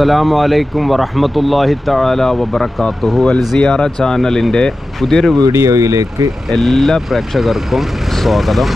അസ്സലാമു അലൈക്കും വറഹമത്തല്ലാഹി തആല അൽ സിയാറ ചാനലിന്റെ പുതിയൊരു വീഡിയോയിലേക്ക് എല്ലാ പ്രേക്ഷകർക്കും സ്വാഗതം.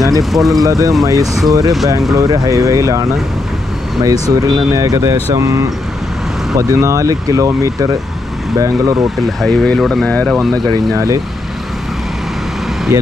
ഞാനിപ്പോൾ ഉള്ളത് മൈസൂർ ബാംഗ്ലൂർ ഹൈവേയിലാണ്. മൈസൂരിൽ നിന്ന് ഏകദേശം പതിനാല് കിലോമീറ്റർ ബാംഗ്ലൂർ റൂട്ടിൽ ഹൈവേയിലൂടെ നേരെ വന്നു കഴിഞ്ഞാൽ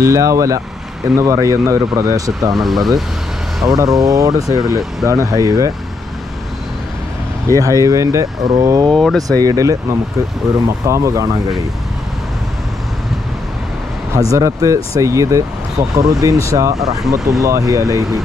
എല്ലാവല എന്ന് പറയുന്ന ഒരു പ്രദേശത്താണുള്ളത്. അവിടെ റോഡ് സൈഡിൽ ഇതാണ് ഹൈവേ. ഈ ഹൈവേന്റെ റോഡ് സൈഡിൽ നമുക്ക് ഒരു മക്കാമ് കാണാൻ കഴിയും. ഹസരത്ത് സയ്യിദ് ഫഖറുദ്ദീൻ ഷാ റഹ്മത്തുല്ലാഹി അലൈഹി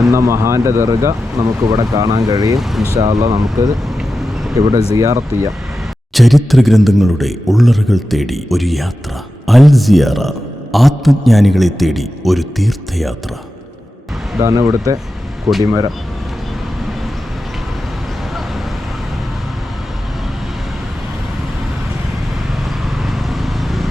എന്ന മഹാന്റെ ദർഗ നമുക്കിവിടെ കാണാൻ കഴിയും. ഇൻഷാല്ല നമുക്ക് ഇവിടെ സിയാറത്ത് ചെയ്യാം. ചരിത്ര ഗ്രന്ഥങ്ങളുടെ ഉള്ളറുകൾ തേടി ഒരു യാത്ര. അൽ സിയാറ ആത്മജ്ഞാനികളെ തേടി ഒരു തീർത്ഥയാത്ര. ഇതാണ് ഇവിടുത്തെ കൊടിമരം.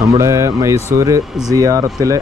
നമ്മുടെ മൈസൂർ സിയാറത്തിലെ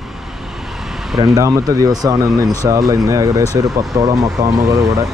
രണ്ടാമത്തെ ദിവസമാണ് ഇന്ന് ഇൻഷാല്ല ഇന്ന് ഏകദേശം ഒരു പത്തോളം മക്കാമുകൾ ഇവിടെ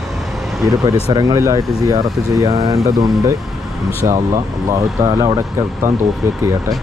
ഈ ഒരു പരിസരങ്ങളിലായിട്ട് സിയാറത്ത് ചെയ്യേണ്ടതുണ്ട് ഇൻഷാല്ല അള്ളാഹു താല അവിടെ എത്താൻ തോപ്പിയൊക്കെ ചെയ്യട്ടെ.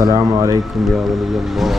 السلام عليكم يا ولي الله.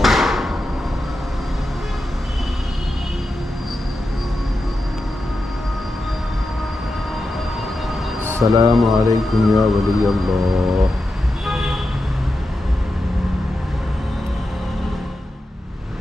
السلام عليكم يا ولي الله.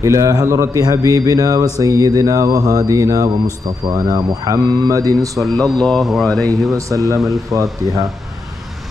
إلى حضرة حبيبنا وسيدنا وهادينا ومصطفانا محمد صلى الله عليه وسلم الفاتحة.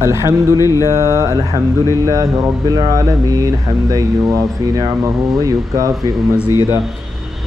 الحمد لله الحمد لله رب العالمين حمدا يوافي نعمه ويكافئ مزيدا.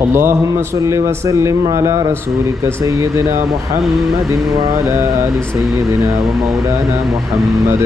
اللهم صل وسلم على رسولك سيدنا محمد وعلى آل سيدنا ومولانا محمد.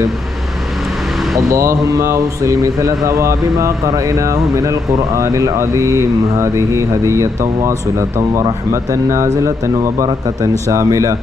اللهم أوصل مثل ثواب ما قرأناه من القرآن العظيم. هذه هدية واصلة ورحمة نازلة وبركة شاملة.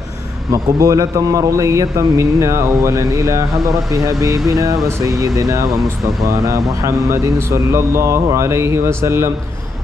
مقبولة مرضية منا أولا إلى حضرة حبيبنا وسيدنا ومصطفانا محمد صلى الله عليه وسلم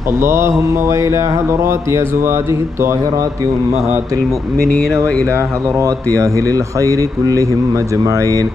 اللهم وإلى حضرات أزواجه الطاهرات أمهات المؤمنين وإلى حضرات أهل الخير كلهم أجمعين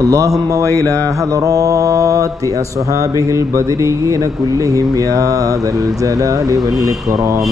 اللهم وإلى حضرات أصحابه البدريين كلهم يا ذا الجلال والإكرام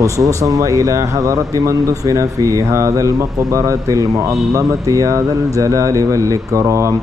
خصوصا وإلى حضرة من دفن في هذا المقبرة المعظمة يا ذا الجلال والإكرام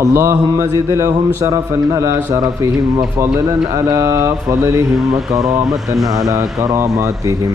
اللهم زد لهم شرفا على شرفهم وفضلا على فضلهم وكرامة على كراماتهم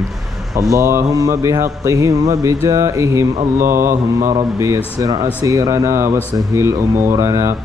اللهم بحقهم وبجائهم اللهم رب يسر عسيرنا وسهل أمورنا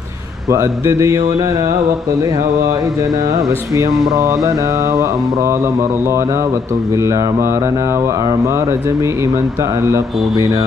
وأد ديوننا وقض هوائجنا واشف أمراضنا وأمراض مرضانا وطول أعمارنا وأعمار جميع من تعلقوا بنا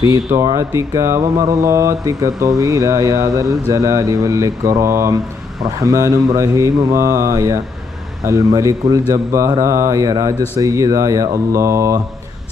في طاعتك ومرضاتك طويلا يا ذا الجلال والإكرام റഹ്മാനും റഹീമുമായ അൽ മലിക്കുൽ ജബ്ബാറായ രാജസയ്യിദായ അള്ളാഹ്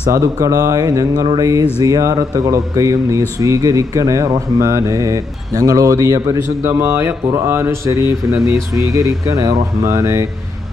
സാധുക്കളായ ഞങ്ങളുടെ ഈ സിയാറത്തുകളൊക്കെയും നീ സ്വീകരിക്കണേ റഹ്മാനെ. ഞങ്ങളോതിയ പരിശുദ്ധമായ ഖുർആാനു ഷരീഫിനെ നീ സ്വീകരിക്കണേ റഹ്മാനെ.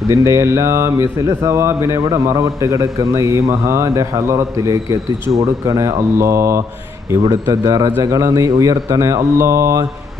ഇതിന്റെ എല്ലാം മിസിൽ സവാബിനെ ഇവിടെ മറവിട്ട് കിടക്കുന്ന ഈ മഹാന്റെ ഹലറത്തിലേക്ക് എത്തിച്ചു കൊടുക്കണേ അല്ലോ. ഇവിടുത്തെ ദറജകളെ നീ ഉയർത്തണേ അല്ലോ.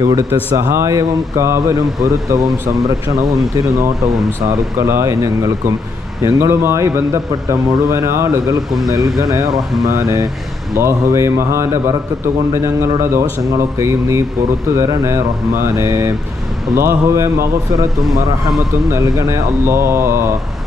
ഇവിടുത്തെ സഹായവും കാവലും പൊരുത്തവും സംരക്ഷണവും തിരുനോട്ടവും സാറുക്കളായ ഞങ്ങൾക്കും ഞങ്ങളുമായി ബന്ധപ്പെട്ട മുഴുവൻ ആളുകൾക്കും നൽകണേ റഹ്മാനെ. അള്ളാഹുവെ മഹാന്റെ ബറക്കത്ത് കൊണ്ട് ഞങ്ങളുടെ ദോഷങ്ങളൊക്കെയും നീ പുറത്തു തരണേ റഹ്മാനെ. അള്ളാഹുവെ മഹഫിറത്തും മറഹമത്തും നൽകണേ അല്ലോ.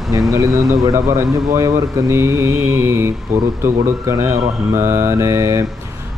ഞങ്ങളിൽ നിന്ന് വിട പറഞ്ഞു പോയവർക്ക് നീ പുറത്തു കൊടുക്കണേ റഹ്മാനെ.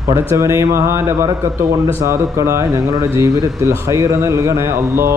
പടച്ചവനെ മഹാന്റെ പറക്കത്തുകൊണ്ട് കൊണ്ട് സാധുക്കളായ ഞങ്ങളുടെ ജീവിതത്തിൽ ഹൈർ നൽകണേ അല്ലോ.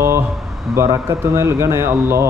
ബറക്കത്ത് നൽകണേ അല്ലോ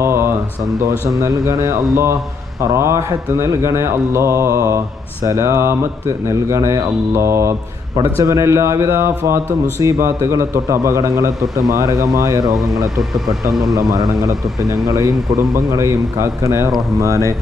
സന്തോഷം നൽകണേ അല്ലോ റാഹത്ത് നൽകണേ അല്ലോ സലാമത്ത് നൽകണേ അല്ലോ. പഠിച്ചവനെല്ലാവിധ ഫാത്ത് മുസീബാത്തുകളെ തൊട്ട് അപകടങ്ങളെ തൊട്ട് മാരകമായ രോഗങ്ങളെ തൊട്ട് പെട്ടെന്നുള്ള മരണങ്ങളെ തൊട്ട് ഞങ്ങളെയും കുടുംബങ്ങളെയും കാക്കണേ റഹ്മാനെ.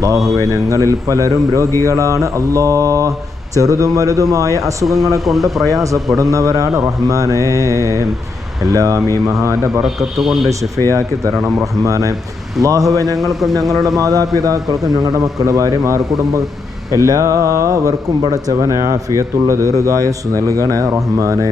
ബാഹുവെ ഞങ്ങളിൽ പലരും രോഗികളാണ് അല്ലോ. ചെറുതും വലുതുമായ അസുഖങ്ങളെ കൊണ്ട് പ്രയാസപ്പെടുന്നവരാണ് റഹ്മാനെ. എല്ലാം ഈ മഹാന്റെ പറക്കത്ത് കൊണ്ട് ഷിഫയാക്കി തരണം റഹ്മാനെ. അള്ളാഹുവെ ഞങ്ങൾക്കും ഞങ്ങളുടെ മാതാപിതാക്കൾക്കും ഞങ്ങളുടെ മക്കൾ ഭാര്യമാർ കുടുംബം എല്ലാവർക്കും പടച്ചവനെ ആഫിയത്തുള്ള ദീർഘായസ് നൽകണേ റഹ്മാനെ.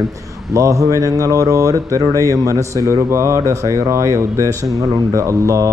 അള്ളാഹുവെ ഞങ്ങൾ ഓരോരുത്തരുടെയും മനസ്സിൽ ഒരുപാട് ഹൈറായ ഉദ്ദേശങ്ങളുണ്ട്. അള്ളാ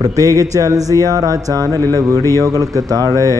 പ്രത്യേകിച്ച് അൽസിയാർ ആ ചാനലിലെ വീഡിയോകൾക്ക് താഴെ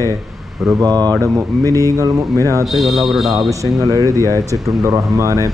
ഒരുപാട് മുഅ്മിനീങ്ങൾ മുഅ്മിനാത്തുകൾ അവരുടെ ആവശ്യങ്ങൾ എഴുതി അയച്ചിട്ടുണ്ട് റഹ്മാനെ.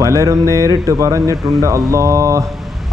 പലരും നേരിട്ട് പറഞ്ഞിട്ടുണ്ട് അള്ളാഹ്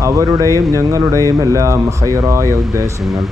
അവരുടെയും ഞങ്ങളുടെയും എല്ലാം ഹൈറായ ഉദ്ദേശങ്ങൾ.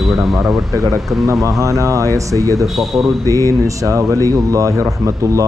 ഇവിടെ മറവിട്ട് കിടക്കുന്ന മഹാനായ സയ്യദ് ഫഖറുദ്ദീൻ ഷാവലിയുല്ലാഹി റഹ്മത്തുള്ള.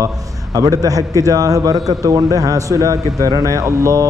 അവിടുത്തെ ഹക്ക് ജാഹ് ബർക്കത്ത് കൊണ്ട് ഹാസുലാക്കി തരണേ അല്ലോ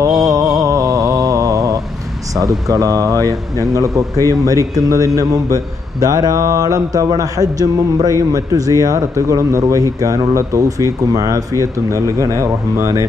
സാധുക്കളായ ഞങ്ങൾക്കൊക്കെയും മരിക്കുന്നതിന് മുമ്പ് ധാരാളം തവണ ഹജ്ജും മുംറയും മറ്റു സിയാറത്തുകളും നിർവഹിക്കാനുള്ള തൗഫീക്കും ആഫിയത്തും നൽകണേ റഹ്മാനെ.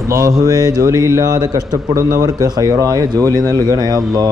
അള്ളാഹുവെ ജോലിയില്ലാതെ കഷ്ടപ്പെടുന്നവർക്ക് ഹൈറായ ജോലി നൽകണേ അല്ലോ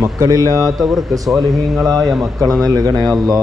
മക്കളില്ലാത്തവർക്ക് സ്വാലിഹീങ്ങളായ മക്കളെ നൽകണേ അല്ലോ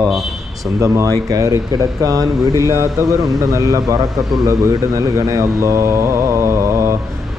സ്വന്തമായി കയറി കിടക്കാൻ വീടില്ലാത്തവരുണ്ട് നല്ല പറക്കത്തുള്ള വീട് നൽകണേ അല്ലോ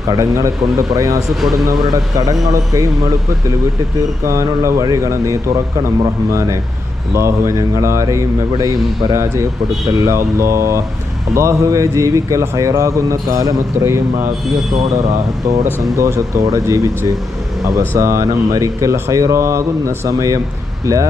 കടങ്ങളെ കൊണ്ട് പ്രയാസപ്പെടുന്നവരുടെ കടങ്ങളൊക്കെയും എളുപ്പത്തിൽ വീട്ടി തീർക്കാനുള്ള വഴികൾ നീ തുറക്കണം റഹ്മാനെ. അള്ളാഹുവെ ഞങ്ങളാരെയും എവിടെയും പരാജയപ്പെടുത്തല്ല അല്ലോ അള്ളാഹുവെ ജീവിക്കൽ ഹൈറാകുന്ന കാലം അത്രയും ആഫിയത്തോടെ റാഹത്തോടെ സന്തോഷത്തോടെ ജീവിച്ച് അവസാനം മരിക്കൽ ഹൈറാകുന്ന സമയം ലാ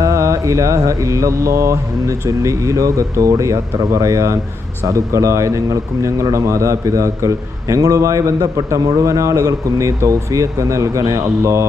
ഇലാഹ ഇല്ലല്ലോ എന്ന് ചൊല്ലി ഈ ലോകത്തോട് യാത്ര പറയാൻ സാധുക്കളായ ഞങ്ങൾക്കും ഞങ്ങളുടെ മാതാപിതാക്കൾ ഞങ്ങളുമായി ബന്ധപ്പെട്ട മുഴുവൻ ആളുകൾക്കും നീ തൗഫിയൊക്കെ നൽകണേ അല്ലോ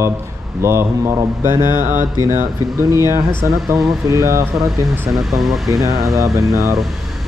اللهم ربنا آتنا في الدنيا حسنة وفي الآخرة حسنة وقنا عذاب النار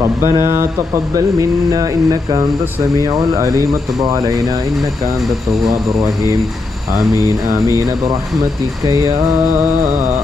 ربنا تقبل منا إنك أنت السميع العليم وتب علينا إنك أنت التواب الرحيم. آمين آمين. برحمتك يا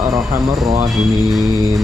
أرحم الراحمين.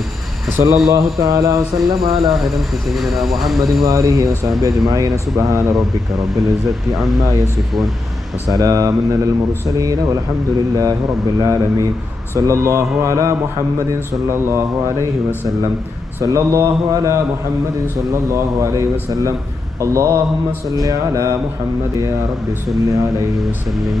وصلى الله تعالى وسلم على خير سيدنا محمد وآله وصحبه أجمعين. سبحان ربك رب العزة عما يصفون. وسلام على المرسلين والحمد لله رب العالمين صلى الله على محمد صلى الله عليه وسلم صلى الله على محمد صلى الله عليه وسلم اللهم صل على محمد يا رب صل عليه وسلم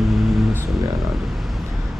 صل على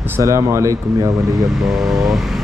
السلام عليكم يا ولي الله